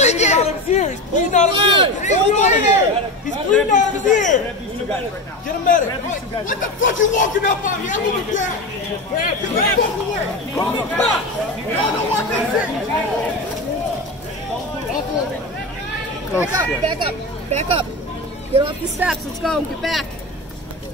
his ear. He's bleeding out of his ear. Hold on here. He's bleeding out of his ear. Get a medic. What the fuck you walking up on me? I'm gonna grab. Get the fuck away. Y'all don't want this shit. Back up, back up, back up. Get off the steps. Let's go. Get back.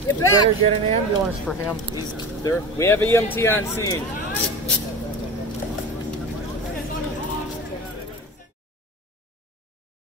Get Better back. get an ambulance for him. He's there. We have EMT on scene.